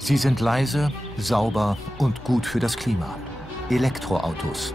Sie sind leise, sauber und gut für das Klima. Elektroautos.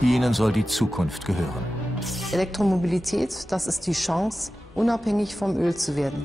Ihnen soll die Zukunft gehören. Elektromobilität, das ist die Chance, unabhängig vom Öl zu werden.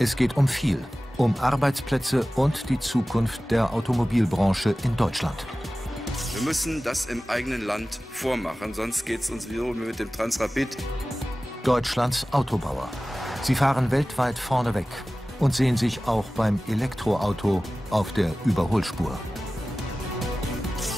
Es geht um viel, um Arbeitsplätze und die Zukunft der Automobilbranche in Deutschland. Wir müssen das im eigenen Land vormachen, sonst geht es uns wieder mit dem Transrapid. Deutschlands Autobauer. Sie fahren weltweit vorneweg und sehen sich auch beim Elektroauto auf der Überholspur.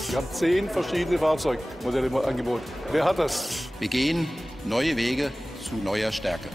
Wir haben zehn verschiedene Fahrzeugmodelle im Angebot. Wer hat das? Wir gehen neue Wege zu neuer Stärke.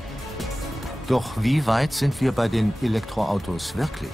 Doch wie weit sind wir bei den Elektroautos wirklich?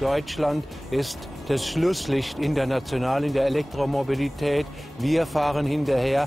Deutschland ist das Schlusslicht international in der Elektromobilität. Wir fahren hinterher.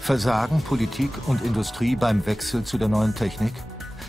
Versagen Politik und Industrie beim Wechsel zu der neuen Technik?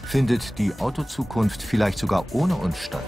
Findet die Autozukunft vielleicht sogar ohne uns statt?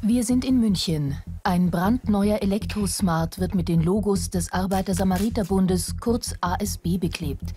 Wir sind in München. Ein brandneuer Elektrosmart wird mit den Logos des Arbeiter-Samariter-Bundes, kurz ASB, beklebt.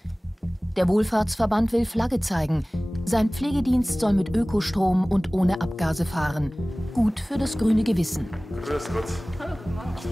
Der Wohlfahrtsverband will Flagge zeigen. Sein Pflegedienst soll mit Ökostrom und ohne Abgase fahren. Gut für das grüne Gewissen. Grüß Gott. Hallo,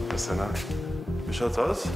Was Wie schaut's aus?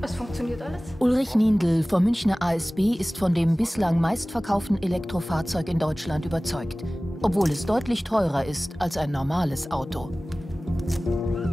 Es funktioniert alles. Ulrich Niendl vom Münchner ASB ist von dem bislang meistverkauften Elektrofahrzeug in Deutschland überzeugt obwohl es deutlich teurer ist als ein normales Auto.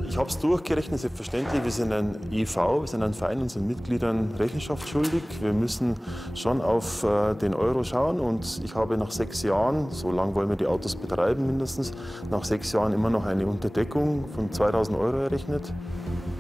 Ich habe es durchgerechnet, selbstverständlich. Wir sind ein EV, wir sind ein Verein unseren Mitgliedern Rechenschaft schuldig. Wir müssen schon auf äh, den Euro schauen. Und ich habe nach sechs Jahren, so lange wollen wir die Autos betreiben mindestens, nach sechs Jahren immer noch eine Unterdeckung von 2000 Euro errechnet.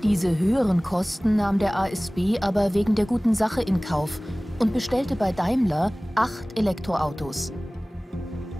Diese höheren Kosten nahm der ASB aber wegen der guten Sache in Kauf und bestellte bei Daimler acht Elektroautos.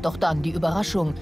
Doch dann die Überraschung.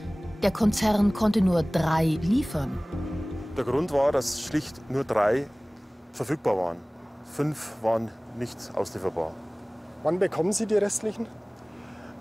Der Konzern konnte nur drei liefern. Der Grund war, dass schlicht nur drei verfügbar waren. Fünf waren nicht auslieferbar. Wann bekommen Sie die restlichen?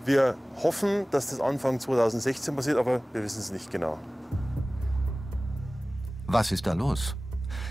Wir hoffen, dass das Anfang 2016 passiert, aber wir wissen es nicht genau. Was ist da los?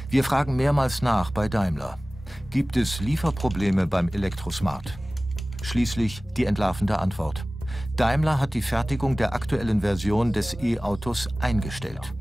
Wir fragen mehrmals nach bei Daimler. Gibt es Lieferprobleme beim Elektrosmart? Schließlich die entlarvende Antwort. Daimler hat die Fertigung der aktuellen Version des E-Autos eingestellt.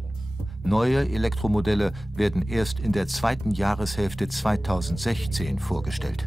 Neue Elektromodelle werden erst in der zweiten Jahreshälfte 2016 vorgestellt.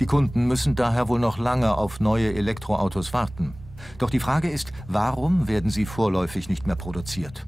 Die Kunden müssen daher wohl noch lange auf neue Elektroautos warten. Doch die Frage ist, warum werden sie vorläufig nicht mehr produziert?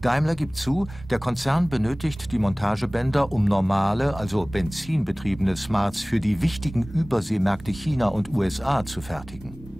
Daimler gibt zu, der Konzern benötigt die Montagebänder, um normale, also benzinbetriebene Smarts für die wichtigen Überseemärkte China und USA zu fertigen.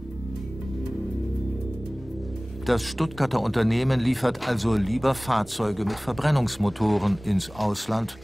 Das Stuttgarter Unternehmen liefert also lieber Fahrzeuge mit Verbrennungsmotoren ins Ausland,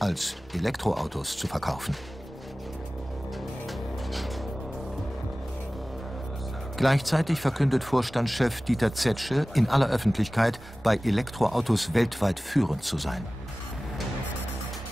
als Elektroautos zu verkaufen. Gleichzeitig verkündet Vorstandschef Dieter Zetsche in aller Öffentlichkeit, bei Elektroautos weltweit führend zu sein.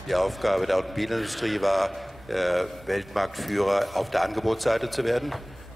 Die Aufgabe der Automobilindustrie war, äh, Weltmarktführer auf der Angebotsseite zu werden.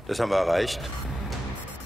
Das haben wir erreicht.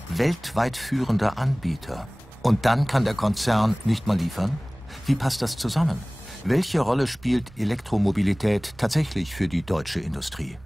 Weltweit führender Anbieter. Und dann kann der Konzern nicht mal liefern? Wie passt das zusammen? Welche Rolle spielt Elektromobilität tatsächlich für die deutsche Industrie?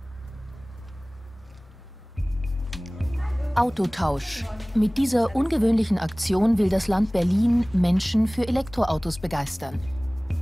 Autotausch. Mit dieser ungewöhnlichen Aktion will das Land Berlin Menschen für Elektroautos begeistern.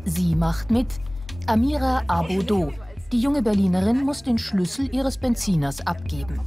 Sie macht mit Amira Abodo. Die junge Berlinerin muss den Schlüssel ihres Benziners abgeben.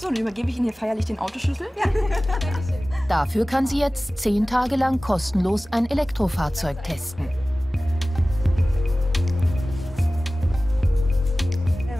So, dann übergebe ich Ihnen hier feierlich den Autoschlüssel. Ja. Dafür kann sie jetzt zehn Tage lang kostenlos ein Elektrofahrzeug testen.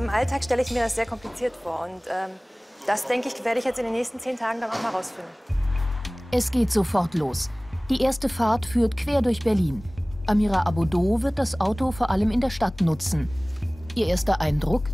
Im Alltag stelle ich mir das sehr kompliziert vor und ähm das, denke ich, werde ich jetzt in den nächsten zehn Tagen dann auch mal rausfinden. Es geht sofort los. Die erste Fahrt führt quer durch Berlin. Amira Abodo wird das Auto vor allem in der Stadt nutzen. Ihr erster Eindruck?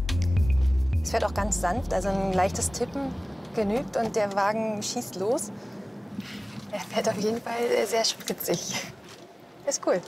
Es fährt auch ganz sanft, also ein leichtes Tippen genügt und der Wagen schießt los. Er fährt auf jeden Fall sehr spritzig. Ist cool.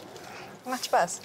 Macht Spaß.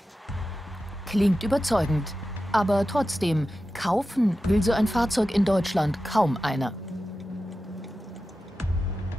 Klingt überzeugend. Aber trotzdem, kaufen will so ein Fahrzeug in Deutschland kaum einer.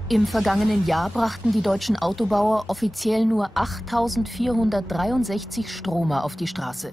Im vergangenen Jahr brachten die deutschen Autobauer offiziell nur 8.463 Stromer auf die Straße.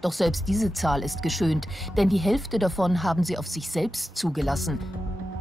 Doch selbst diese Zahl ist geschönt, denn die Hälfte davon haben sie auf sich selbst zugelassen.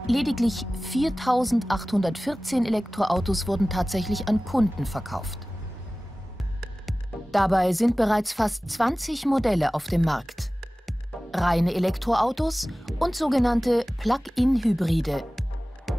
Lediglich 4.814 Elektroautos wurden tatsächlich an Kunden verkauft. Dabei sind bereits fast 20 Modelle auf dem Markt. Reine Elektroautos und sogenannte Plug-in-Hybride,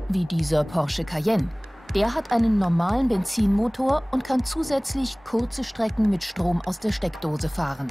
wie dieser Porsche Cayenne. Der hat einen normalen Benzinmotor und kann zusätzlich kurze Strecken mit Strom aus der Steckdose fahren.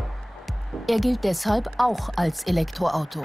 Er gilt deshalb auch als Elektroauto.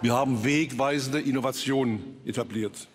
Wir haben wegweisende Innovationen etabliert.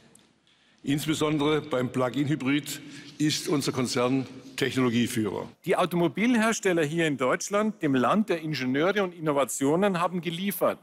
Insbesondere beim Plug-in-Hybrid ist unser Konzern Technologieführer. Die Automobilhersteller hier in Deutschland, dem Land der Ingenieure und Innovationen, haben geliefert.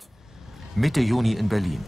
Mitte Juni in Berlin.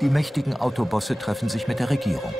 Die mächtigen Autobosse treffen sich mit der Regierung.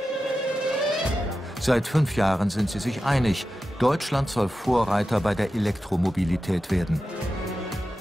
Seit fünf Jahren sind sie sich einig, Deutschland soll Vorreiter bei der Elektromobilität werden.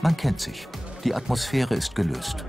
Man kennt sich, die Atmosphäre ist gelöst.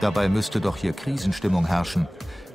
Dabei müsste doch hier Krisenstimmung herrschen,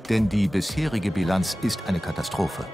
denn die bisherige Bilanz ist eine Katastrophe.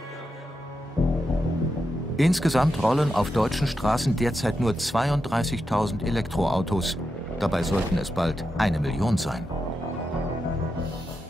Insgesamt rollen auf deutschen Straßen derzeit nur 32.000 Elektroautos. Dabei sollten es bald eine Million sein.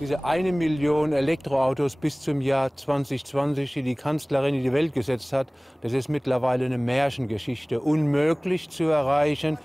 Diese eine Million Elektroautos bis zum Jahr 2020, die die Kanzlerin in die Welt gesetzt hat, das ist mittlerweile eine Märchengeschichte, unmöglich zu erreichen.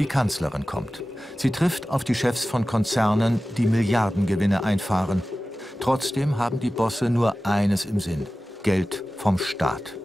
Die Kanzlerin kommt. Sie trifft auf die Chefs von Konzernen, die Milliardengewinne einfahren. Trotzdem haben die Bosse nur eines im Sinn, Geld vom Staat.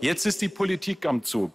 Jetzt ist die Politik am Zug.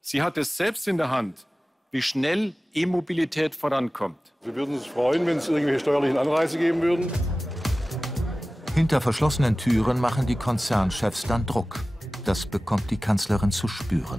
Sie hat es selbst in der Hand, wie schnell E-Mobilität vorankommt. Wir würden uns freuen, wenn es irgendwelche steuerlichen Anreize geben würden. Hinter verschlossenen Türen machen die Konzernchefs dann Druck. Das bekommt die Kanzlerin zu spüren.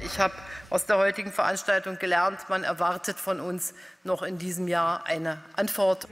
Ich habe aus der heutigen Veranstaltung gelernt, man erwartet von uns noch in diesem Jahr eine Antwort.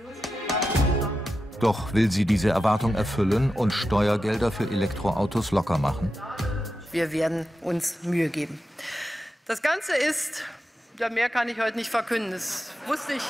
Doch will sie diese Erwartung erfüllen und Steuergelder für Elektroautos locker machen? Wir werden uns Mühe geben. Das Ganze ist ja, mehr kann ich heute nicht verkünden. Das wusste ich.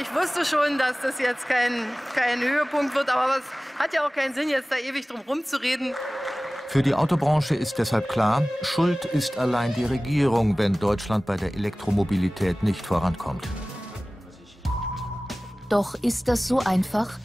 Ich wusste schon, dass das jetzt kein, kein Höhepunkt wird, aber es hat ja auch keinen Sinn, jetzt da ewig drum rumzureden. Für die Autobranche ist deshalb klar, Schuld ist allein die Regierung, wenn Deutschland bei der Elektromobilität nicht vorankommt. Doch ist das so einfach?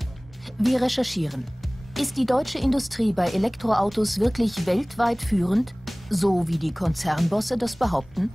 Wir recherchieren. Ist die deutsche Industrie bei Elektroautos wirklich weltweit führend, so wie die Konzernbosse das behaupten?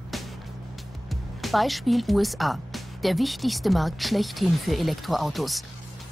Beispiel USA, der wichtigste Markt schlechthin für Elektroautos.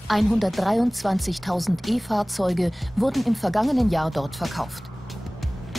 123.000 E-Fahrzeuge wurden im vergangenen Jahr dort verkauft.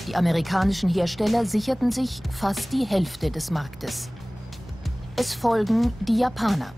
Die amerikanischen Hersteller sicherten sich fast die Hälfte des Marktes. Es folgen die Japaner.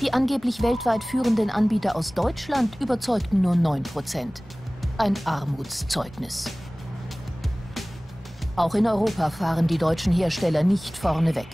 Die angeblich weltweit führenden Anbieter aus Deutschland überzeugten nur 9% Ein Armutszeugnis. Auch in Europa fahren die deutschen Hersteller nicht vorneweg.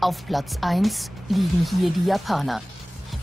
Auf Platz 1 liegen hier die Japaner.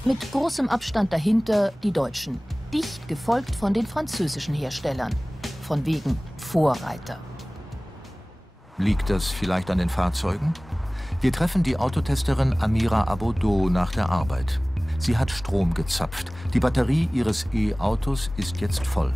Mit großem Abstand dahinter die Deutschen. Dicht gefolgt von den französischen Herstellern. Von wegen Vorreiter. Liegt das vielleicht an den Fahrzeugen? Wir treffen die Autotesterin Amira Abodo nach der Arbeit. Sie hat Strom gezapft. Die Batterie ihres E-Autos ist jetzt voll.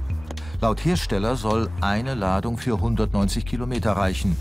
Laut Hersteller soll eine Ladung für 190 Kilometer reichen.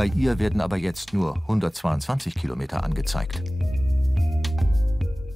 Bei ihr werden aber jetzt nur 122 Kilometer angezeigt.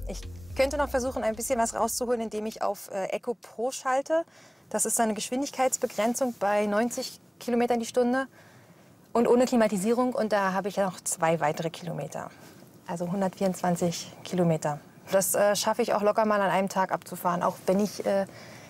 Ich könnte noch versuchen, ein bisschen was rauszuholen, indem ich auf äh, Eco Pro schalte. Das ist eine Geschwindigkeitsbegrenzung bei 90 Kilometern die Stunde und ohne Klimatisierung. Und da habe ich noch zwei weitere Kilometer. Also 124 Kilometer. Das äh, schaffe ich auch locker mal an einem Tag abzufahren, auch wenn ich äh,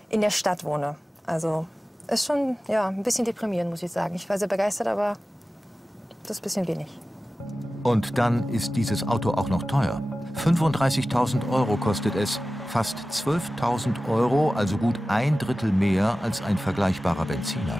in der Stadt wohne. Also ist schon ja, ein bisschen deprimierend, muss ich sagen. Ich war sehr begeistert, aber das ist ein bisschen wenig. Und dann ist dieses Auto auch noch teuer. 35.000 Euro kostet es. Fast 12.000 Euro, also gut ein Drittel mehr als ein vergleichbarer Benziner.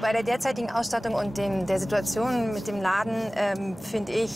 Bei der derzeitigen Ausstattung und dem, der Situation mit dem Laden, ähm, finde ich,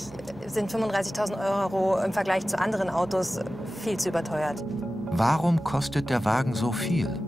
sind 35.000 Euro im Vergleich zu anderen Autos viel zu überteuert. Warum kostet der Wagen so viel?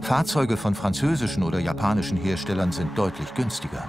Fahrzeuge von französischen oder japanischen Herstellern sind deutlich günstiger.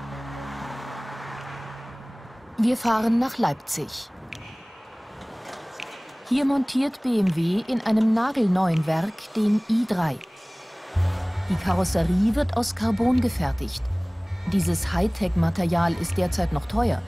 Wir fahren nach Leipzig. Hier montiert BMW in einem nagelneuen Werk den i3. Die Karosserie wird aus Carbon gefertigt. Dieses Hightech-Material ist derzeit noch teuer.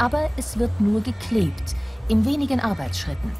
Aber es wird nur geklebt, in wenigen Arbeitsschritten.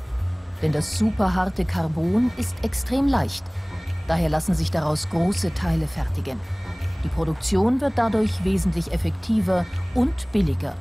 Denn das superharte Carbon ist extrem leicht. Daher lassen sich daraus große Teile fertigen. Die Produktion wird dadurch wesentlich effektiver und billiger.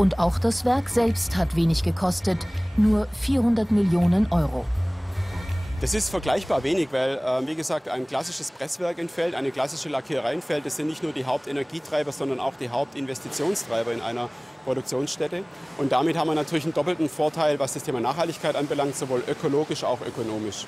Und auch das Werk selbst hat wenig gekostet, nur 400 Millionen Euro. Das ist vergleichbar wenig, weil, äh, wie gesagt, ein klassisches Presswerk entfällt, eine klassische Lackierei entfällt. Das sind nicht nur die Hauptenergietreiber, sondern auch die Hauptinvestitionstreiber in einer Produktionsstätte. Und damit haben wir natürlich einen doppelten Vorteil, was das Thema Nachhaltigkeit anbelangt, sowohl ökologisch als auch ökonomisch.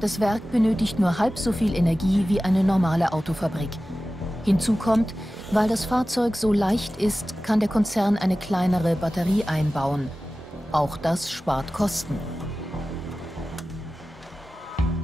Das Werk benötigt nur halb so viel Energie wie eine normale Autofabrik. Hinzu kommt, weil das Fahrzeug so leicht ist, kann der Konzern eine kleinere Batterie einbauen. Auch das spart Kosten.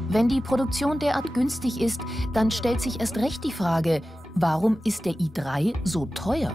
Wenn die Produktion derart günstig ist, dann stellt sich erst recht die Frage, warum ist der i3 so teuer?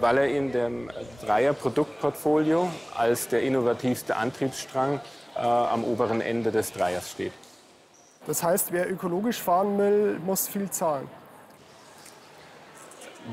Weil er in dem Dreier-Produktportfolio als der innovativste Antriebsstrang äh, am oberen Ende des Dreiers steht. Das heißt, wer ökologisch fahren will, muss viel zahlen.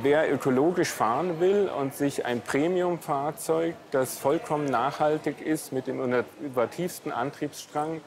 Wer ökologisch fahren will und sich ein Premium-Fahrzeug, das vollkommen nachhaltig ist, mit dem innovativsten Antriebsstrang, äh,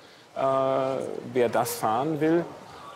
wer das fahren will,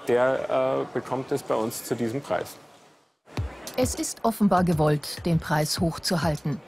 der äh, bekommt es bei uns zu diesem Preis. Es ist offenbar gewollt, den Preis hochzuhalten.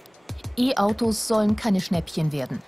E-Autos sollen keine Schnäppchen werden.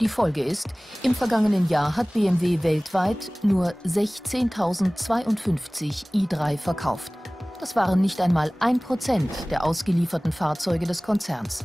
Die Folge ist, im vergangenen Jahr hat BMW weltweit nur 16.052 i3 verkauft. Das waren nicht einmal ein Prozent der ausgelieferten Fahrzeuge des Konzerns.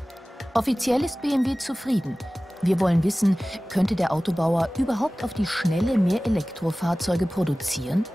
Offiziell ist BMW zufrieden. Wir wollen wissen, könnte der Autobauer überhaupt auf die Schnelle mehr Elektrofahrzeuge produzieren?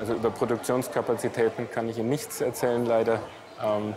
Also über Produktionskapazitäten kann ich Ihnen nichts erzählen, leider. Ähm,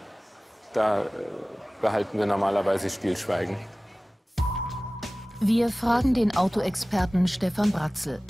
da äh, behalten wir normalerweise Stillschweigen. Wir fragen den Autoexperten Stefan Bratzel.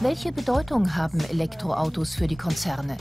Welche Bedeutung haben Elektroautos für die Konzerne?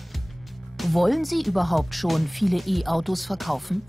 Wollen Sie überhaupt schon viele E-Autos verkaufen?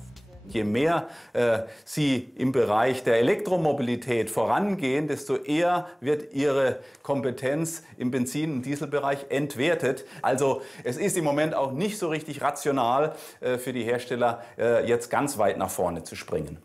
Je mehr äh, Sie im Bereich der Elektromobilität vorangehen, desto eher wird Ihre Kompetenz im Benzin- und Dieselbereich entwertet. Also es ist im Moment auch nicht so richtig rational äh, für die Hersteller, äh, jetzt ganz weit nach vorne zu springen.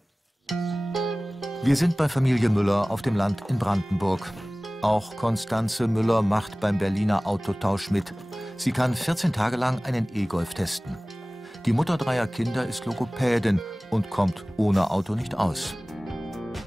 Wir sind bei Familie Müller auf dem Land in Brandenburg. Auch Konstanze Müller macht beim Berliner Autotausch mit. Sie kann 14 Tage lang einen E-Golf testen. Die Mutter dreier Kinder ist Logopädin und kommt ohne Auto nicht aus.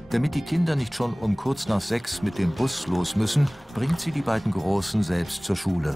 Damit die Kinder nicht schon um kurz nach sechs mit dem Bus los müssen, bringt sie die beiden Großen selbst zur Schule.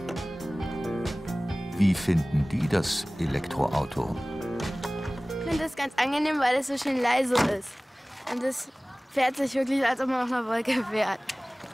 Wie finden die das Elektroauto? Ich finde es ganz angenehm, weil es so schön leise ist. Und es fährt sich wirklich, als ob man auf einer Wolke fährt.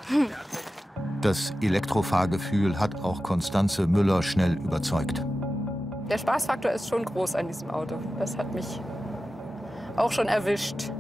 Das Elektrofahrgefühl hat auch Konstanze Müller schnell überzeugt. Der Spaßfaktor ist schon groß an diesem Auto. Das hat mich auch schon erwischt.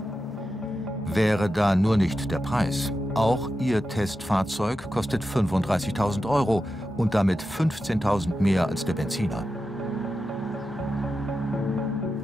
Wäre da nur nicht der Preis. Auch ihr Testfahrzeug kostet 35.000 Euro und damit 15.000 mehr als der Benziner.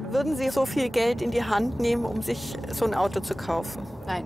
Würden Sie so viel Geld in die Hand nehmen, um sich so ein Auto zu kaufen? Nein.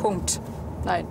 Punkt. Nein.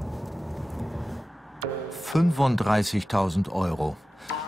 35.000 Euro.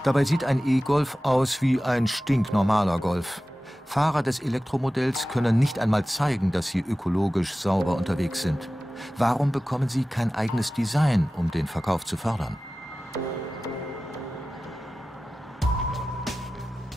Dabei sieht ein E-Golf aus wie ein stinknormaler Golf. Fahrer des Elektromodells können nicht einmal zeigen, dass sie ökologisch sauber unterwegs sind. Warum bekommen sie kein eigenes Design, um den Verkauf zu fördern?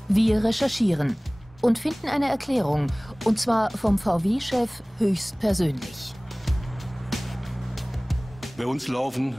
Wir recherchieren und finden eine Erklärung, und zwar vom VW-Chef höchstpersönlich. Bei uns laufen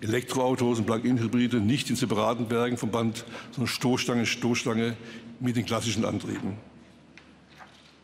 Elektroautos und Plug-in-Hybride nicht in separaten Werken vom Band, sondern Stoßstange, Stoßstange mit den klassischen Antrieben.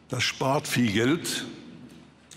Das spart viel Geld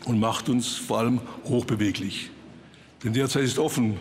und macht uns vor allem hochbeweglich. Denn derzeit ist offen,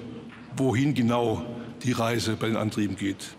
wohin genau die Reise bei den Antrieben geht.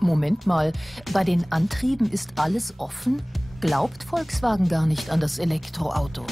Moment mal, bei den Antrieben ist alles offen? Glaubt Volkswagen gar nicht an das Elektroauto?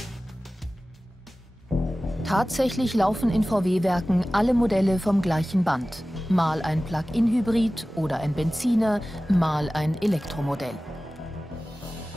Tatsächlich laufen in VW-Werken alle Modelle vom gleichen Band. Mal ein Plug-in-Hybrid oder ein Benziner, mal ein Elektromodell.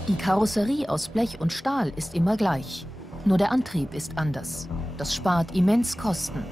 Die Karosserie aus Blech und Stahl ist immer gleich. Nur der Antrieb ist anders. Das spart immens Kosten.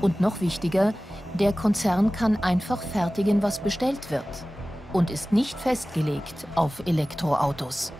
Und noch wichtiger, der Konzern kann einfach fertigen, was bestellt wird. Und ist nicht festgelegt auf Elektroautos.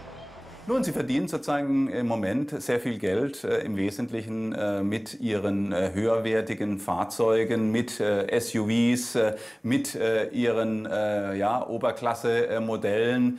Nun, Sie verdienen sozusagen im Moment sehr viel Geld, äh, im Wesentlichen äh, mit Ihren äh, höherwertigen Fahrzeugen, mit äh, SUVs, äh, mit äh, Ihren ja, Oberklasse-Modellen.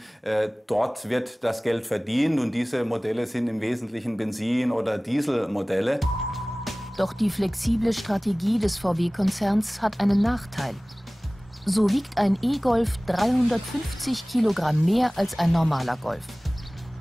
dort wird das Geld verdient und diese Modelle sind im Wesentlichen Benzin- oder Dieselmodelle. Doch die flexible Strategie des VW-Konzerns hat einen Nachteil. So wiegt ein E-Golf 350 Kilogramm mehr als ein normaler Golf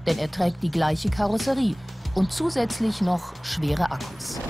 denn er trägt die gleiche Karosserie und zusätzlich noch schwere Akkus.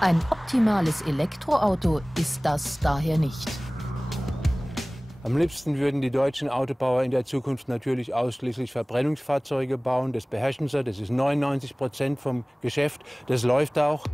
Ein optimales Elektroauto ist das daher nicht. Am liebsten würden die deutschen Autobauer in der Zukunft natürlich ausschließlich Verbrennungsfahrzeuge bauen. Das beherrschen sie, das ist 99 Prozent vom Geschäft, das läuft auch.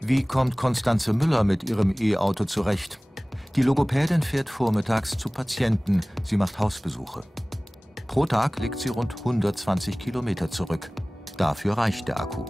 Wie kommt Konstanze Müller mit ihrem E-Auto zurecht? Die Logopädin fährt vormittags zu Patienten, sie macht Hausbesuche. Pro Tag legt sie rund 120 Kilometer zurück. Dafür reicht der Akku.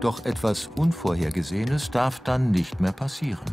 Doch etwas Unvorhergesehenes darf dann nicht mehr passieren.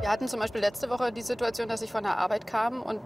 Wir hatten zum Beispiel letzte Woche die Situation, dass ich von der Arbeit kam und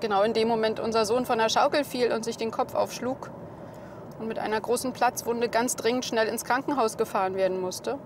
genau in dem Moment unser Sohn von der Schaukel fiel und sich den Kopf aufschlug und mit einer großen Platzwunde ganz dringend schnell ins Krankenhaus gefahren werden musste.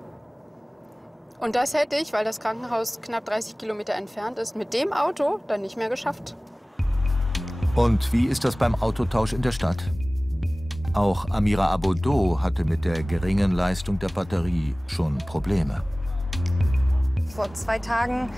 Und das hätte ich, weil das Krankenhaus knapp 30 Kilometer entfernt ist, mit dem Auto dann nicht mehr geschafft. Und wie ist das beim Autotausch in der Stadt? Auch Amira Abodo hatte mit der geringen Leistung der Batterie schon Probleme. Vor zwei Tagen,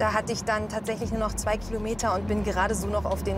da hatte ich dann tatsächlich nur noch zwei Kilometer und bin gerade so noch auf den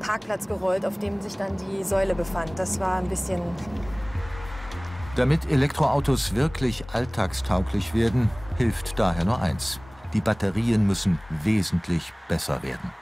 Parkplatz gerollt, auf dem sich dann die Säule befand. Das war ein bisschen damit Elektroautos wirklich alltagstauglich werden, hilft daher nur eins. Die Batterien müssen wesentlich besser werden.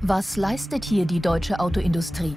Was leistet hier die deutsche Autoindustrie?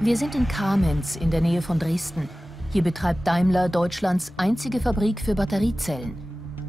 Wir sind in Kamenz in der Nähe von Dresden. Hier betreibt Daimler Deutschlands einzige Fabrik für Batteriezellen.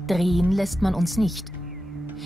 Drehen lässt man uns nicht.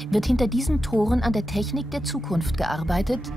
Wird hinter diesen Toren an der Technik der Zukunft gearbeitet?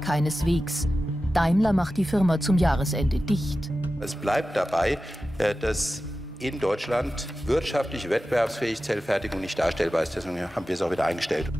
Keineswegs. Daimler macht die Firma zum Jahresende dicht. Es bleibt dabei, äh, dass in Deutschland wirtschaftlich wettbewerbsfähig Zellfertigung nicht darstellbar ist. Deswegen haben wir es auch wieder eingestellt.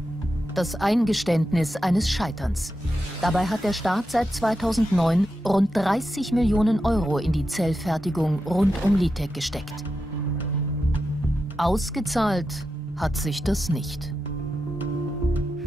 Das Eingeständnis eines Scheiterns. Dabei hat der Staat seit 2009 rund 30 Millionen Euro in die Zellfertigung rund um Litec gesteckt. Ausgezahlt hat sich das nicht.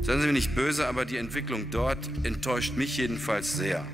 Seien Sie mir nicht böse, aber die Entwicklung dort enttäuscht mich jedenfalls sehr.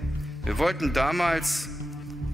Wir wollten damals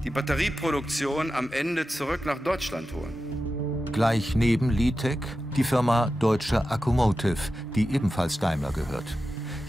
die Batterieproduktion am Ende zurück nach Deutschland holen. Gleich neben Litec die Firma Deutsche Accumotive, die ebenfalls Daimler gehört.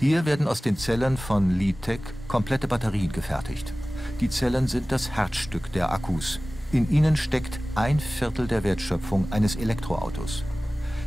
Hier werden aus den Zellen von Litec komplette Batterien gefertigt. Die Zellen sind das Herzstück der Akkus. In ihnen steckt ein Viertel der Wertschöpfung eines Elektroautos.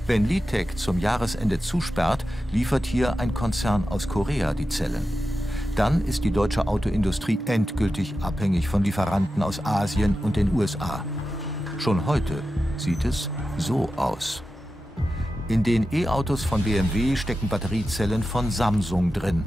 Wenn Litec zum Jahresende zusperrt, liefert hier ein Konzern aus Korea die Zellen. Dann ist die deutsche Autoindustrie endgültig abhängig von Lieferanten aus Asien und den USA. Schon heute sieht es so aus. In den E-Autos von BMW stecken Batteriezellen von Samsung drin.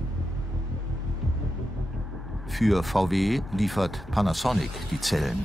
Für VW liefert Panasonic die Zellen.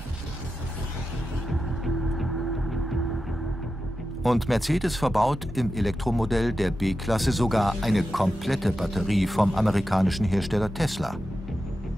Und Mercedes verbaut im Elektromodell der B-Klasse sogar eine komplette Batterie vom amerikanischen Hersteller Tesla.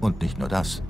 Und nicht nur das.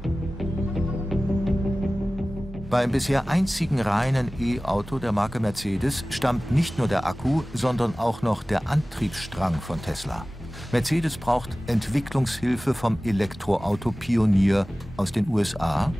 Beim bisher einzigen reinen E-Auto der Marke Mercedes stammt nicht nur der Akku, sondern auch noch der Antriebsstrang von Tesla. Mercedes braucht Entwicklungshilfe vom Elektroauto-Pionier aus den USA?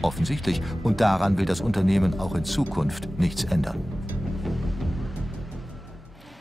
Offensichtlich. Und daran will das Unternehmen auch in Zukunft nichts ändern.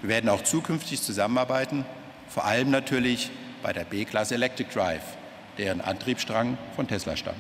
Wir werden auch zukünftig zusammenarbeiten, vor allem natürlich bei der B-Klasse Electric Drive, deren Antriebsstrang von Tesla stammt.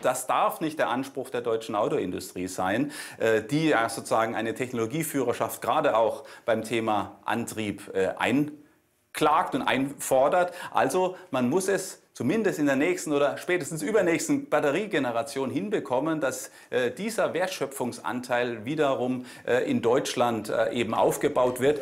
Das darf nicht der Anspruch der deutschen Autoindustrie sein, äh, die ja sozusagen eine Technologieführerschaft gerade auch beim Thema Antrieb äh, einklagt und einfordert. Also man muss es zumindest in der nächsten oder spätestens übernächsten Batteriegeneration hinbekommen, dass äh, dieser Wertschöpfungsanteil wiederum äh, in Deutschland äh, eben aufgebaut wird.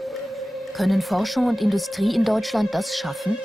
Können Forschung und Industrie in Deutschland das schaffen?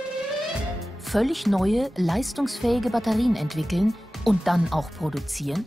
Völlig neue, leistungsfähige Batterien entwickeln und dann auch produzieren?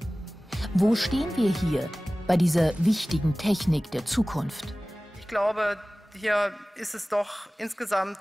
Wo stehen wir hier bei dieser wichtigen Technik der Zukunft? Ich glaube, hier ist es doch insgesamt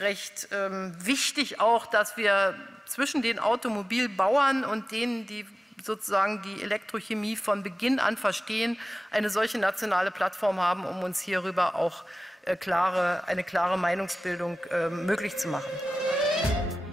recht ähm, wichtig auch, dass wir zwischen den Automobilbauern und denen, die sozusagen die Elektrochemie von Beginn an verstehen, eine solche nationale Plattform haben, um uns hierüber auch äh, klare, eine klare Meinungsbildung äh, möglich zu machen.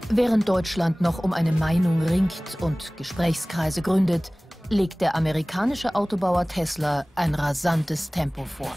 Während Deutschland noch um eine Meinung ringt und Gesprächskreise gründet, legt der amerikanische Autobauer Tesla ein rasantes Tempo vor.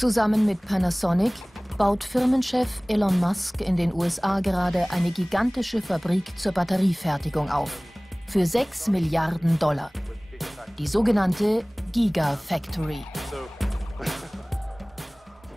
Zusammen mit Panasonic baut Firmenchef Elon Musk in den USA gerade eine gigantische Fabrik zur Batteriefertigung auf. Für 6 Milliarden Dollar. Die sogenannte Gigafactory.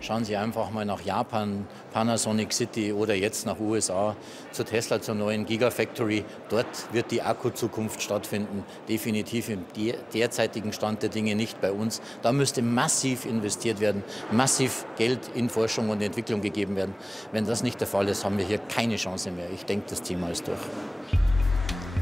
Schauen Sie einfach mal nach Japan, Panasonic City oder jetzt nach USA zu Tesla zur neuen Gigafactory. Dort wird die Akkuzukunft stattfinden. Definitiv im derzeitigen Stand der Dinge nicht bei uns. Da müsste massiv investiert werden, massiv Geld in Forschung und Entwicklung gegeben werden. Wenn das nicht der Fall ist, haben wir hier keine Chance mehr. Ich denke, das Thema ist durch.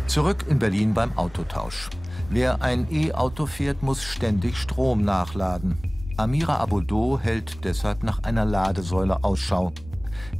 Zurück in Berlin beim Autotausch. Wer ein E-Auto fährt, muss ständig Strom nachladen. Amira Abodo hält deshalb nach einer Ladesäule Ausschau.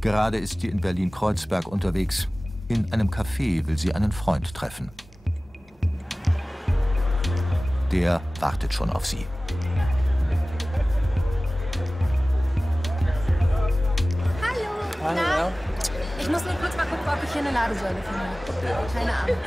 Gerade ist sie in Berlin-Kreuzberg unterwegs. In einem Café will sie einen Freund treffen. Der wartet schon auf sie. Hallo. Na? Ich muss nur kurz mal gucken, ob ich hier eine Ladesäule finde. Keine Ahnung.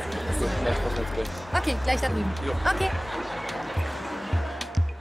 Okay, gleich da drüben. Okay.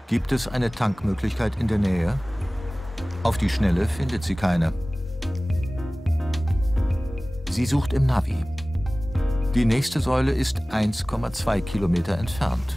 Gibt es eine Tankmöglichkeit in der Nähe? Auf die Schnelle findet sie keine. Sie sucht im Navi. Die nächste Säule ist 1,2 Kilometer entfernt.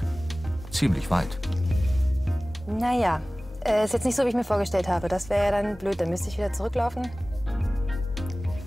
Ziemlich weit. Naja, äh, ist jetzt nicht so, wie ich mir vorgestellt habe. Das wäre ja dann blöd, dann müsste ich wieder zurücklaufen.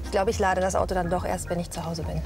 Ich glaube, ich lade das Auto dann doch erst, wenn ich zu Hause bin.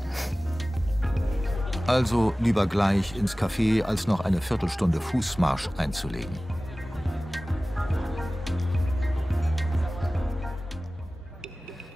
Also lieber gleich ins Café, als noch eine Viertelstunde Fußmarsch einzulegen.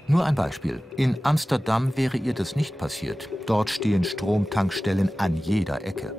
Nur ein Beispiel. In Amsterdam wäre ihr das nicht passiert. Dort stehen Stromtankstellen an jeder Ecke.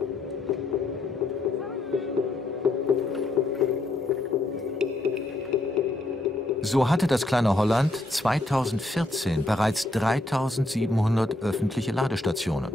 So hatte das kleine Holland 2014 bereits 3700 öffentliche Ladestationen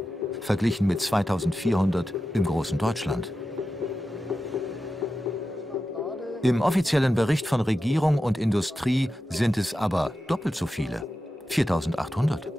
verglichen mit 2400 im großen Deutschland. Im offiziellen Bericht von Regierung und Industrie sind es aber doppelt so viele, 4800.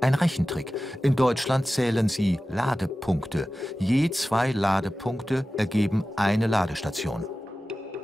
Ein Rechentrick. In Deutschland zählen sie Ladepunkte. Je zwei Ladepunkte ergeben eine Ladestation.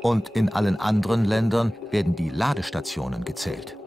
Und in allen anderen Ländern werden die Ladestationen gezählt.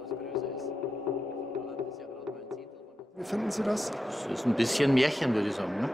Finden Sie das? Das ist ein bisschen Märchen, würde ich sagen. Ne?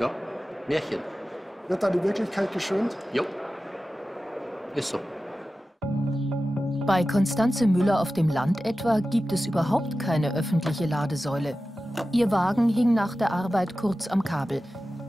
Ja, Märchen. Wird da die Wirklichkeit geschönt? Jo, ist so. Bei Konstanze Müller auf dem Land etwa gibt es überhaupt keine öffentliche Ladesäule. Ihr Wagen hing nach der Arbeit kurz am Kabel.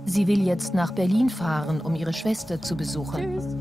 Sie will jetzt nach Berlin fahren, um ihre Schwester zu besuchen. Tschüss.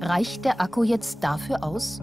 Reicht der Akku jetzt dafür aus?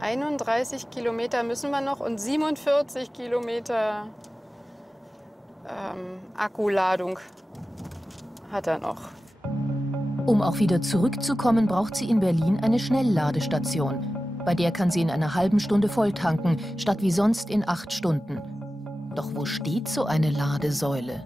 31 Kilometer müssen wir noch und 47 Kilometer ähm, Akkuladung hat er noch. Um auch wieder zurückzukommen, braucht sie in Berlin eine Schnellladestation. Bei der kann sie in einer halben Stunde volltanken, statt wie sonst in acht Stunden. Doch wo steht so eine Ladesäule?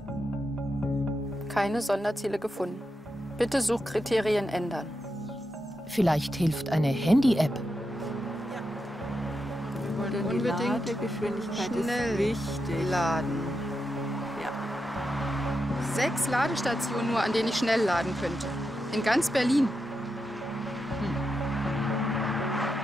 Keine Sonderziele gefunden. Bitte Suchkriterien ändern. Vielleicht hilft eine Handy-App. Unbedingt schnell wichtig. laden. Ja. Sechs Ladestationen nur, an denen ich schnell laden könnte. In ganz Berlin. Hm.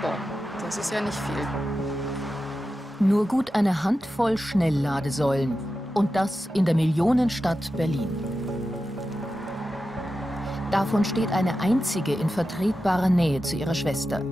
Boah, das ist ja nicht viel. Nur gut eine Handvoll Schnellladesäulen. Und das in der Millionenstadt Berlin. Davon steht eine einzige in vertretbarer Nähe zu ihrer Schwester.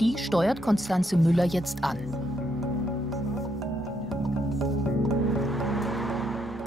Die steuert Konstanze Müller jetzt an.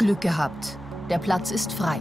Glück gehabt. Der Platz ist frei.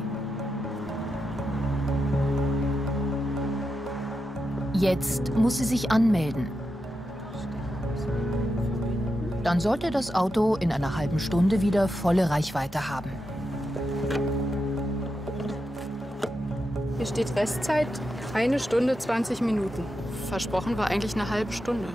Jetzt muss sie sich anmelden. Dann sollte das Auto in einer halben Stunde wieder volle Reichweite haben. Hier steht Restzeit eine Stunde 20 Minuten. Versprochen war eigentlich eine halbe Stunde.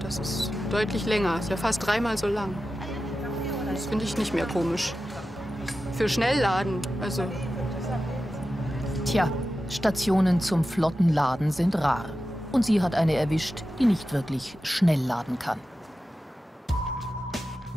Das ist deutlich länger, ist ja fast dreimal so lang. Das finde ich nicht mehr komisch. Für Schnellladen, also. Tja, Stationen zum Flottenladen sind rar. Und sie hat eine erwischt, die nicht wirklich schnell laden kann.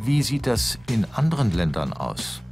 Wie sieht das in anderen Ländern aus?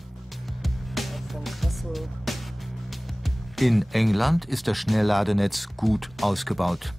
In England ist das Schnellladenetz gut ausgebaut.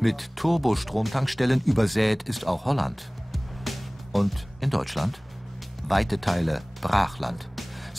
Mit Turbostromtankstellen übersät ist auch Holland. Und in Deutschland? Weite Teile Brachland.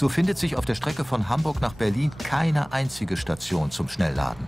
So findet sich auf der Strecke von Hamburg nach Berlin keine einzige Station zum Schnellladen.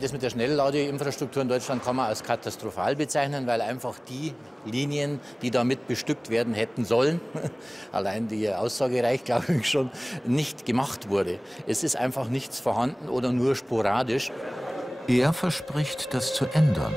Das mit der Schnellladeinfrastruktur in Deutschland kann man als katastrophal bezeichnen, weil einfach die Linien, die damit bestückt werden hätten sollen, allein die Aussage reicht, glaube ich, schon, nicht gemacht wurde. Es ist einfach nichts vorhanden oder nur sporadisch. Er verspricht, das zu ändern.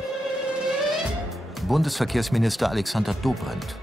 Bundesverkehrsminister Alexander Dobrindt.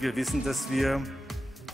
Wir wissen, dass wir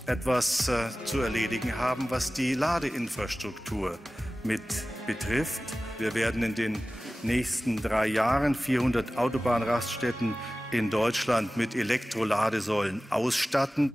etwas äh, zu erledigen haben, was die Ladeinfrastruktur mit betrifft. Wir werden in den nächsten drei Jahren 400 Autobahnraststätten in Deutschland mit Elektroladesäulen ausstatten.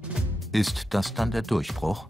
Ist das dann der Durchbruch?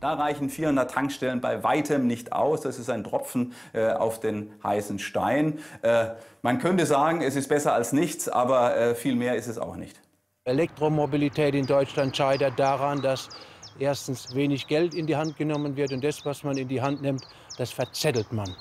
Da reichen 400 Tankstellen bei weitem nicht aus. Das ist ein Tropfen äh, auf den heißen Stein. Äh, man könnte sagen, es ist besser als nichts, aber äh, viel mehr ist es auch nicht. Elektromobilität in Deutschland scheitert daran, dass erstens wenig Geld in die Hand genommen wird und das, was man in die Hand nimmt, das verzettelt man.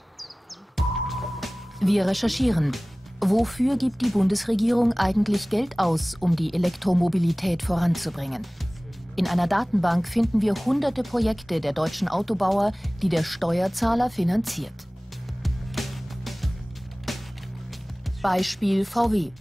Wir recherchieren. Wofür gibt die Bundesregierung eigentlich Geld aus, um die Elektromobilität voranzubringen? In einer Datenbank finden wir hunderte Projekte der deutschen Autobauer, die der Steuerzahler finanziert. Beispiel VW.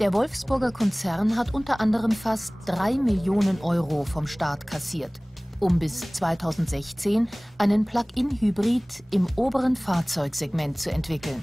Der Wolfsburger Konzern hat unter anderem fast 3 Millionen Euro vom Staat kassiert, um bis 2016 einen Plug-in-Hybrid im oberen Fahrzeugsegment zu entwickeln.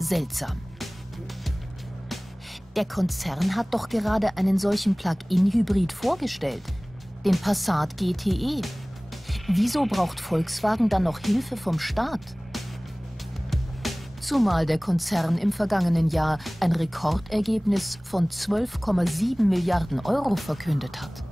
Seltsam. Der Konzern hat doch gerade einen solchen Plug-in-Hybrid vorgestellt, den Passat GTE. Wieso braucht Volkswagen dann noch Hilfe vom Staat? Zumal der Konzern im vergangenen Jahr ein Rekordergebnis von 12,7 Milliarden Euro verkündet hat.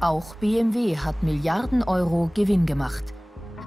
Auch BMW hat Milliarden Euro Gewinn gemacht.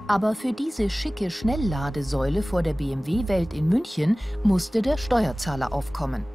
Aber für diese schicke Schnellladesäule vor der BMW-Welt in München musste der Steuerzahler aufkommen.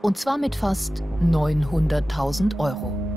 Und zwar mit fast 900.000 Euro.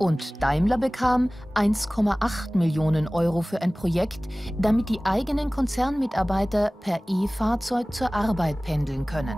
Und Daimler bekam 1,8 Millionen Euro für ein Projekt, damit die eigenen Konzernmitarbeiter per E-Fahrzeug zur Arbeit pendeln können.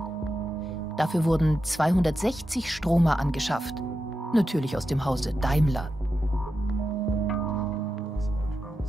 Dafür wurden 260 Stromer angeschafft. Natürlich aus dem Hause Daimler.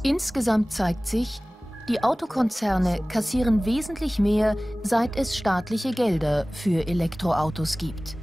Insgesamt zeigt sich, die Autokonzerne kassieren wesentlich mehr, seit es staatliche Gelder für Elektroautos gibt.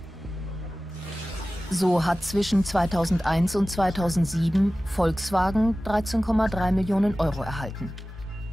So hat zwischen 2001 und 2007 Volkswagen 13,3 Millionen Euro erhalten.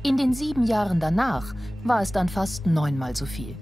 In den sieben Jahren danach war es dann fast neunmal so viel.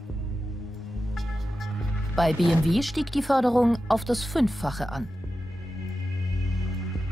Bei BMW stieg die Förderung auf das Fünffache an.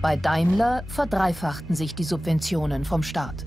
Bei Daimler verdreifachten sich die Subventionen vom Staat.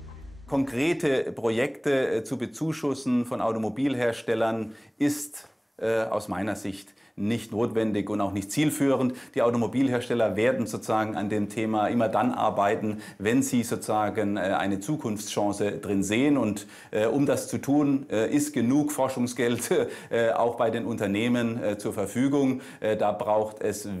Konkrete Projekte äh, zu bezuschussen von Automobilherstellern ist äh, aus meiner Sicht nicht notwendig und auch nicht zielführend. Die Automobilhersteller werden sozusagen an dem Thema immer dann arbeiten, wenn sie sozusagen äh, eine Zukunftschance drin sehen. Und äh, um das zu tun, äh, ist genug Forschungsgeld auch bei den Unternehmen zur Verfügung. Da braucht es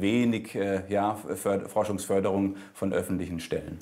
wenig ja, Forschungsförderung von öffentlichen Stellen.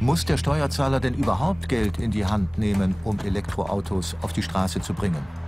Muss der Steuerzahler denn überhaupt Geld in die Hand nehmen, um Elektroautos auf die Straße zu bringen?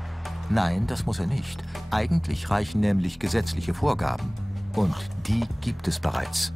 Nein, das muss er nicht. Eigentlich reichen nämlich gesetzliche Vorgaben. Und die gibt es bereits.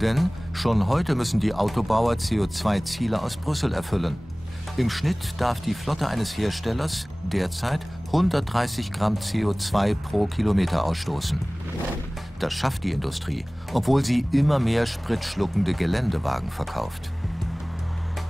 Denn schon heute müssen die Autobauer CO2-Ziele aus Brüssel erfüllen. Im Schnitt darf die Flotte eines Herstellers derzeit 130 Gramm CO2 pro Kilometer ausstoßen. Das schafft die Industrie, obwohl sie immer mehr spritschluckende Geländewagen verkauft.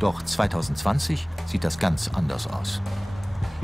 Doch 2020 sieht das ganz anders aus.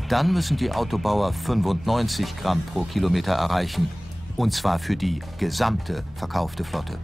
Dann müssen die Autobauer 95 Gramm pro Kilometer erreichen, und zwar für die gesamte verkaufte Flotte.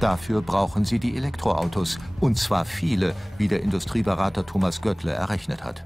Dafür brauchen sie die Elektroautos, und zwar viele, wie der Industrieberater Thomas Göttle errechnet hat.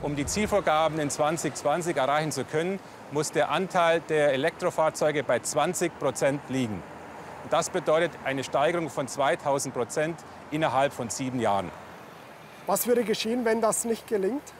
Um die Zielvorgaben in 2020 erreichen zu können, muss der Anteil der Elektrofahrzeuge bei 20 Prozent liegen. Das bedeutet eine Steigerung von 2000 Prozent innerhalb von sieben Jahren. Was würde geschehen, wenn das nicht gelingt?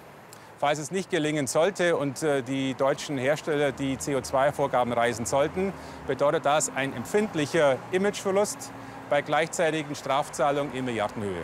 Falls es nicht gelingen sollte und äh, die deutschen Hersteller die CO2-Vorgaben reisen sollten, bedeutet das ein empfindlicher Imageverlust bei gleichzeitigen Strafzahlungen in Milliardenhöhe.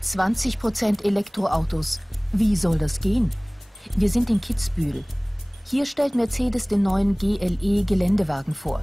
20 Prozent Elektroautos. Wie soll das gehen? Wir sind in Kitzbühel. Hier stellt Mercedes den neuen GLE Geländewagen vor.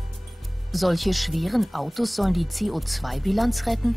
Solche schweren Autos sollen die CO2-Bilanz retten?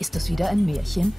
Ist das wieder ein Märchen?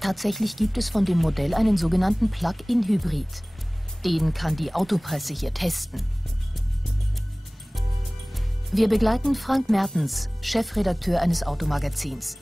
Tatsächlich gibt es von dem Modell einen sogenannten Plug-in-Hybrid. Den kann die Autopresse hier testen. Wir begleiten Frank Mertens, Chefredakteur eines Automagazins.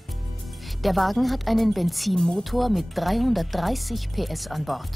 Der Wagen hat einen Benzinmotor mit 330 PS an Bord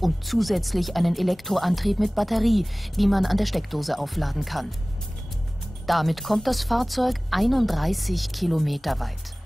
und zusätzlich einen Elektroantrieb mit Batterie, die man an der Steckdose aufladen kann. Damit kommt das Fahrzeug 31 Kilometer weit.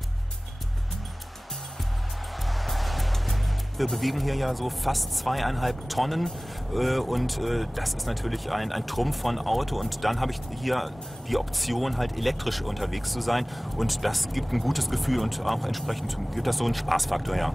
Wir bewegen hier ja so fast zweieinhalb Tonnen äh, und äh, das ist natürlich ein, ein Trumpf von Auto und dann habe ich hier die Option halt elektrisch unterwegs zu sein und das gibt ein gutes Gefühl und auch entsprechend gibt das so einen Spaßfaktor, ja.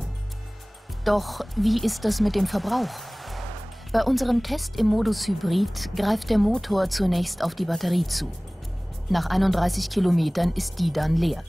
Doch wie ist das mit dem Verbrauch? Bei unserem Test im Modus Hybrid greift der Motor zunächst auf die Batterie zu. Nach 31 Kilometern ist die dann leer.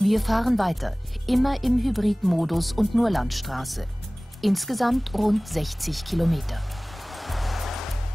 Wir fahren weiter, immer im Hybridmodus und nur Landstraße. Insgesamt rund 60 Kilometer.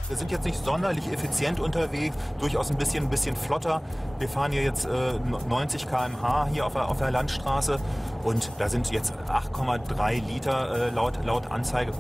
Wir sind jetzt nicht sonderlich effizient unterwegs, durchaus ein bisschen, ein bisschen flotter. Wir fahren hier jetzt äh, 90 km/h hier auf der, auf der Landstraße und da sind jetzt 8,3 Liter äh, laut, laut Anzeige.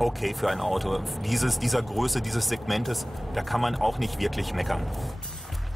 Okay für ein Auto. Dieses, dieser Größe, dieses Segmentes, da kann man auch nicht wirklich meckern.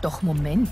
Doch Moment,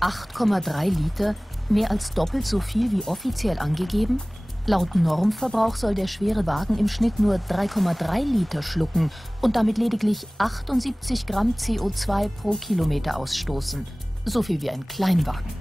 8,3 Liter Mehr als doppelt so viel wie offiziell angegeben? Laut Normverbrauch soll der schwere Wagen im Schnitt nur 3,3 Liter schlucken und damit lediglich 78 Gramm CO2 pro Kilometer ausstoßen. So viel wie ein Kleinwagen.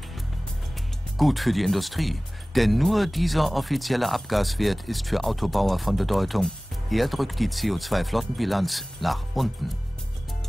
Gut für die Industrie. Denn nur dieser offizielle Abgaswert ist für Autobauer von Bedeutung. Er drückt die CO2-Flottenbilanz nach unten.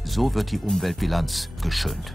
So wird die Umweltbilanz geschönt.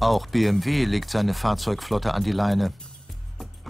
Auch BMW legt seine Fahrzeugflotte an die Leine.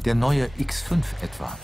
Der neue X5 etwa.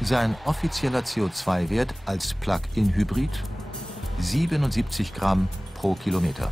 Sein offizieller CO2-Wert als Plug-in-Hybrid 77 Gramm pro Kilometer.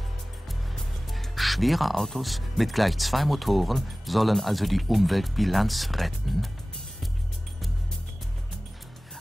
Schwere Autos mit gleich zwei Motoren sollen also die Umweltbilanz retten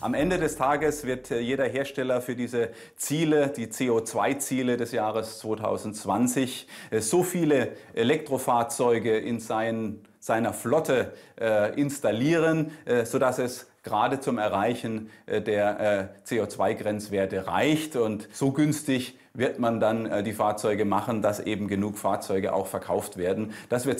am Ende des Tages wird äh, jeder Hersteller für diese Ziele, die CO2-Ziele des Jahres 2020, äh, so viele Elektrofahrzeuge in sein, seiner Flotte äh, installieren, sodass es gerade zum Erreichen der äh, CO2-Grenzwerte reicht. Und so günstig wird man dann die Fahrzeuge machen, dass eben genug Fahrzeuge auch verkauft werden. Das wird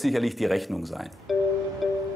sicherlich die Rechnung sein.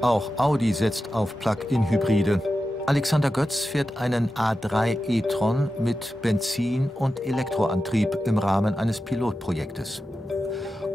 Auch Audi setzt auf Plug-in-Hybride. Alexander Götz fährt einen A3 e-tron mit Benzin- und Elektroantrieb im Rahmen eines Pilotprojektes.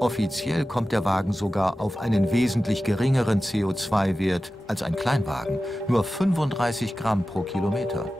Offiziell kommt der Wagen sogar auf einen wesentlich geringeren CO2-Wert als ein Kleinwagen, nur 35 Gramm pro Kilometer.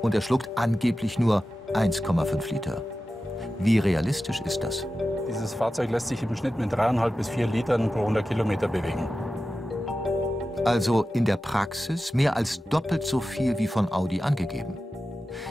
Und er schluckt angeblich nur 1,5 Liter. Wie realistisch ist das? Dieses Fahrzeug lässt sich im Schnitt mit 3,5 bis 4 Litern pro 100 Kilometer bewegen. Also in der Praxis mehr als doppelt so viel wie von Audi angegeben.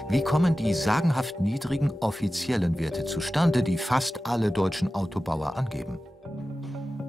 Wie kommen die sagenhaft niedrigen offiziellen Werte zustande, die fast alle deutschen Autobauer angeben?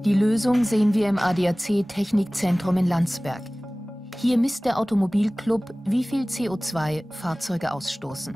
Die Lösung sehen wir im ADAC Technikzentrum in Landsberg. Hier misst der Automobilclub, wie viel CO2 Fahrzeuge ausstoßen.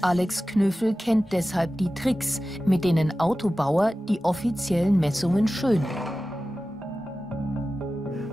Alex Knöfel kennt deshalb die Tricks, mit denen Autobauer die offiziellen Messungen schönen.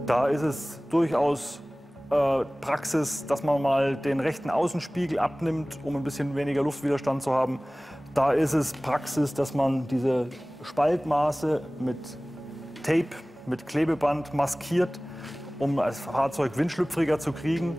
Da ist es durchaus äh, Praxis, dass man mal den rechten Außenspiegel abnimmt, um ein bisschen weniger Luftwiderstand zu haben. Da ist es Praxis, dass man diese Spaltmaße mit Tape, mit Klebeband maskiert, um das Fahrzeug windschlüpfriger zu kriegen.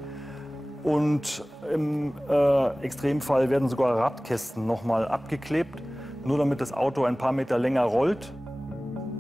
Und im äh, Extremfall werden sogar Radkästen nochmal abgeklebt, nur damit das Auto ein paar Meter länger rollt.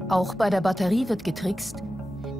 Auch bei der Batterie wird getrickst.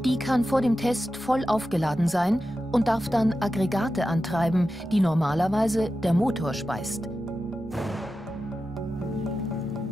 Die kann vor dem Test voll aufgeladen sein und darf dann Aggregate antreiben, die normalerweise der Motor speist.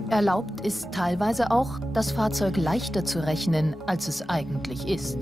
Erlaubt ist teilweise auch, das Fahrzeug leichter zu rechnen, als es eigentlich ist.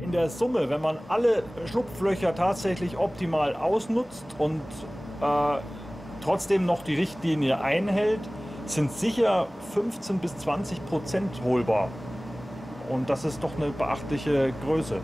In der Summe, wenn man alle Schlupflöcher tatsächlich optimal ausnutzt und äh, trotzdem noch die Richtlinie einhält, sind sicher 15 bis 20 Prozent holbar. Und das ist doch eine beachtliche Größe.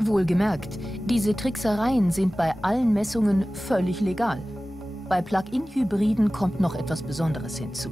Wohlgemerkt, diese Tricksereien sind bei allen Messungen völlig legal. Bei Plug-in-Hybriden kommt noch etwas Besonderes hinzu.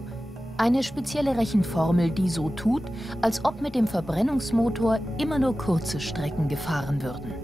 Eine spezielle Rechenformel, die so tut, als ob mit dem Verbrennungsmotor immer nur kurze Strecken gefahren würden.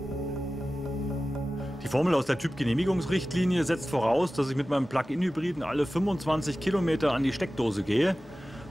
Die Formel aus der Typgenehmigungsrichtlinie setzt voraus, dass ich mit meinem Plug-in-Hybriden alle 25 Kilometer an die Steckdose gehe.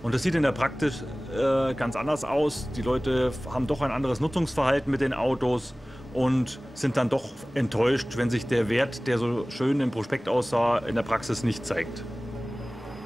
Und das sieht in der Praxis äh, ganz anders aus. Die Leute haben doch ein anderes Nutzungsverhalten mit den Autos und sind dann doch enttäuscht, wenn sich der Wert, der so schön im Prospekt aussah, in der Praxis nicht zeigt.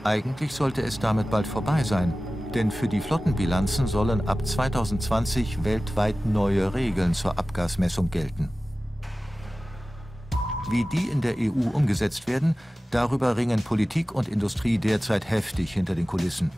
Eigentlich sollte es damit bald vorbei sein. Denn für die Flottenbilanzen sollen ab 2020 weltweit neue Regeln zur Abgasmessung gelten. Wie die in der EU umgesetzt werden, darüber ringen Politik und Industrie derzeit heftig hinter den Kulissen.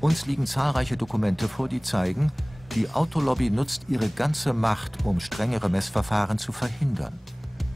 Uns liegen zahlreiche Dokumente vor, die zeigen, die Autolobby nutzt ihre ganze Macht, um strengere Messverfahren zu verhindern.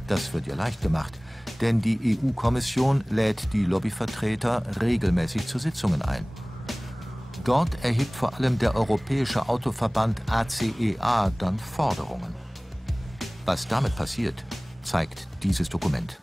Das wird ihr leicht gemacht, denn die EU-Kommission lädt die Lobbyvertreter regelmäßig zu Sitzungen ein. Dort erhebt vor allem der Europäische Autoverband ACEA e dann Forderungen. Was damit passiert, zeigt dieses Dokument.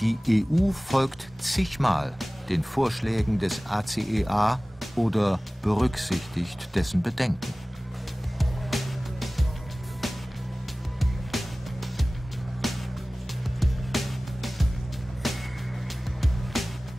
Die EU folgt zigmal den Vorschlägen des ACEA e oder berücksichtigt dessen Bedenken.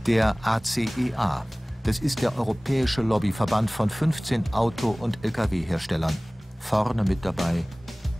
Der ACEA, e das ist der Europäische Lobbyverband von 15 Auto- und Lkw-Herstellern. Vorne mit dabei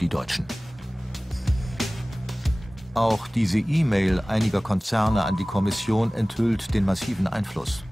die Deutschen. Auch diese E-Mail einiger Konzerne an die Kommission enthüllt den massiven Einfluss.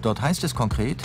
Dort heißt es konkret,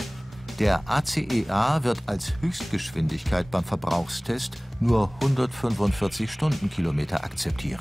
der ACEA e wird als Höchstgeschwindigkeit beim Verbrauchstest nur 145 Stundenkilometer akzeptieren.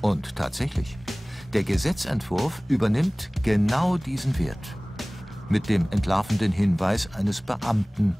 Und tatsächlich, der Gesetzentwurf übernimmt genau diesen Wert mit dem entlarvenden Hinweis eines Beamten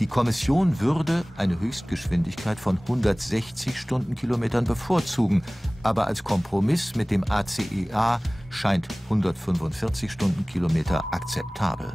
die Kommission würde eine Höchstgeschwindigkeit von 160 Stundenkilometern bevorzugen, aber als Kompromiss mit dem ACEA e scheint 145 Stundenkilometer akzeptabel.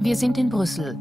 Wir sind in Brüssel.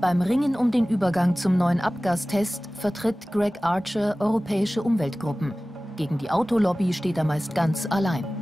Beim Ringen um den Übergang zum neuen Abgastest vertritt Greg Archer europäische Umweltgruppen. Gegen die Autolobby steht er meist ganz allein.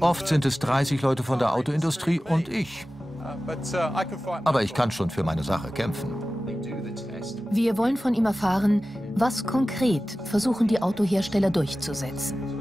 Oft sind es 30 Leute von der Autoindustrie und ich. Aber ich kann schon für meine Sache kämpfen. Wir wollen von ihm erfahren, was konkret versuchen die Autohersteller durchzusetzen.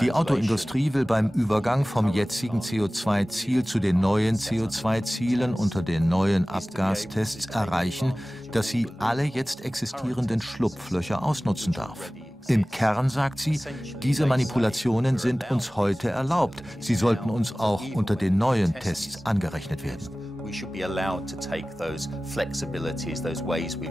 Die Autoindustrie will beim Übergang vom jetzigen CO2-Ziel zu den neuen CO2-Zielen unter den neuen Abgastests erreichen, dass sie alle jetzt existierenden Schlupflöcher ausnutzen darf. Im Kern sagt sie, diese Manipulationen sind uns heute erlaubt. Sie sollten uns auch unter den neuen Tests angerechnet werden. We should be allowed to take those flexibilities, those ways we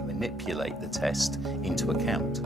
manipulate the test into account.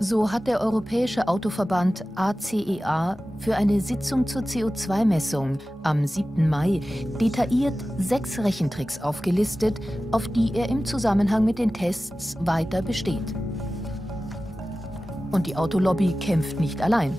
So hat der Europäische Autoverband ACEA e für eine Sitzung zur CO2-Messung am 7. Mai detailliert sechs Rechentricks aufgelistet, auf die er im Zusammenhang mit den Tests weiter besteht. Und die Autolobby kämpft nicht allein.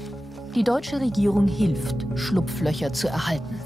Die deutsche Regierung hilft, Schlupflöcher zu erhalten.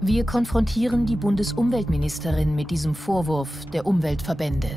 Wir konfrontieren die Bundesumweltministerin mit diesem Vorwurf der Umweltverbände.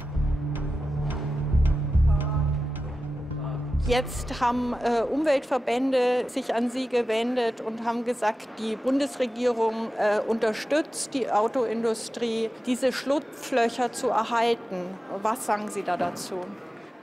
Jetzt haben äh, Umweltverbände sich an Sie gewendet und haben gesagt, die Bundesregierung äh, unterstützt die Autoindustrie, diese Schlupflöcher zu erhalten. Was sagen Sie da dazu?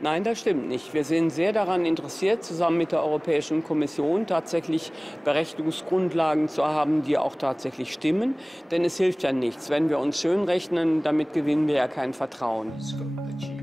Nein, das stimmt nicht. Wir sind sehr daran interessiert, zusammen mit der Europäischen Kommission tatsächlich Berechnungsgrundlagen zu haben, die auch tatsächlich stimmen. Denn es hilft ja nichts. Wenn wir uns schön rechnen, damit gewinnen wir ja kein Vertrauen.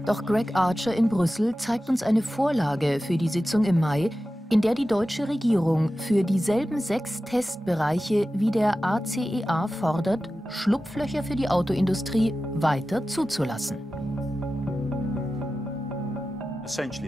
Doch Greg Archer in Brüssel zeigt uns eine Vorlage für die Sitzung im Mai, in der die deutsche Regierung für dieselben sechs Testbereiche wie der ACEA e fordert, Schlupflöcher für die Autoindustrie weiter zuzulassen.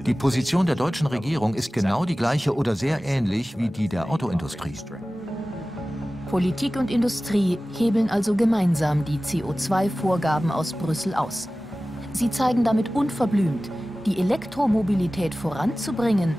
Die Position der deutschen Regierung ist genau die gleiche oder sehr ähnlich wie die der Autoindustrie. Politik und Industrie hebeln also gemeinsam die CO2-Vorgaben aus Brüssel aus. Sie zeigen damit unverblümt, die Elektromobilität voranzubringen.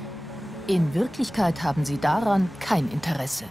In Wirklichkeit haben sie daran kein Interesse.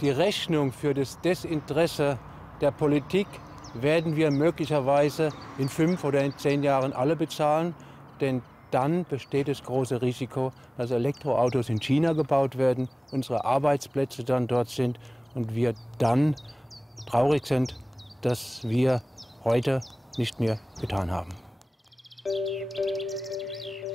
Die Rechnung für das Desinteresse der Politik werden wir möglicherweise in fünf oder in zehn Jahren alle bezahlen denn dann besteht das große Risiko, dass Elektroautos in China gebaut werden, unsere Arbeitsplätze dann dort sind und wir dann traurig sind, dass wir heute nicht mehr getan haben.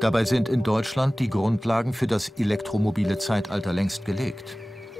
Dabei sind in Deutschland die Grundlagen für das elektromobile Zeitalter längst gelegt.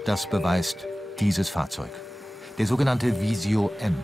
Das beweist dieses Fahrzeug, der sogenannte Visio M.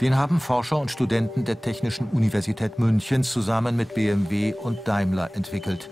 Den haben Forscher und Studenten der Technischen Universität München zusammen mit BMW und Daimler entwickelt.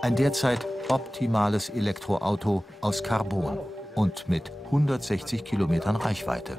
Ein derzeit optimales Elektroauto aus Carbon und mit 160 Kilometern Reichweite.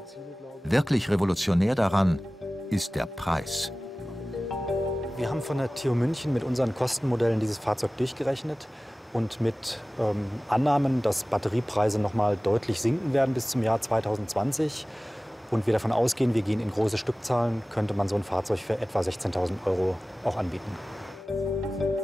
Wirklich revolutionär daran ist der Preis. Wir haben von der TU München mit unseren Kostenmodellen dieses Fahrzeug durchgerechnet und mit ähm, Annahmen, dass Batteriepreise noch mal deutlich sinken werden bis zum Jahr 2020 und wir davon ausgehen, wir gehen in große Stückzahlen, könnte man so ein Fahrzeug für etwa 16.000 Euro auch anbieten.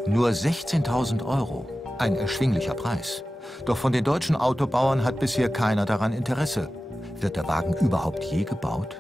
Nur 16.000 Euro, ein erschwinglicher Preis. Doch von den deutschen Autobauern hat bisher keiner daran Interesse. Wird der Wagen überhaupt je gebaut?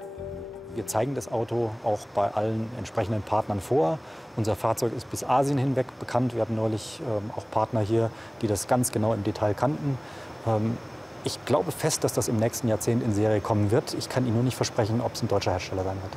Wir zeigen das Auto auch bei allen entsprechenden Partnern vor. Unser Fahrzeug ist bis Asien hinweg bekannt. Wir hatten neulich ähm, auch Partner hier, die das ganz genau im Detail kannten. Ähm, ich glaube fest, dass das im nächsten Jahrzehnt in Serie kommen wird. Ich kann Ihnen nur nicht versprechen, ob es ein deutscher Hersteller sein wird.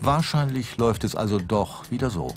Wahrscheinlich läuft es also doch wieder so.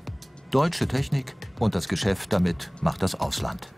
Deutsche Technik und das Geschäft damit macht das Ausland.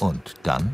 Und dann?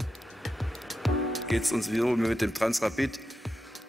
Geht es uns wieder mit dem Transrapid.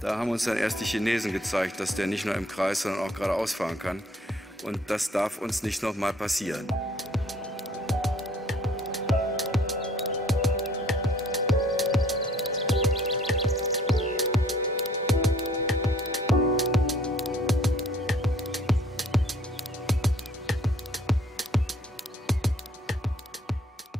Da haben uns dann erst die Chinesen gezeigt, dass der nicht nur im Kreis, sondern auch geradeaus fahren kann. Und das darf uns nicht noch mal passieren.